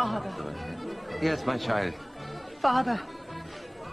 Father. Yes, my child. Father,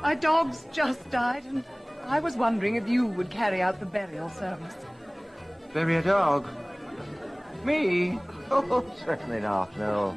our dog's just died, and I was wondering if you would carry out the burial service. Bury a dog? Me? Oh, certainly not, no.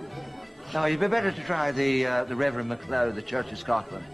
No, you'd be better to try the uh, the Reverend MacLeod of the Church of Scotland.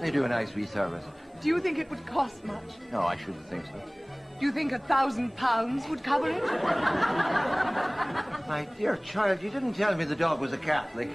They do a nice wee service. Do you think it would cost much? No, I shouldn't think so. Do you think a thousand pounds would cover it? My dear child, you didn't tell me the dog was a Catholic.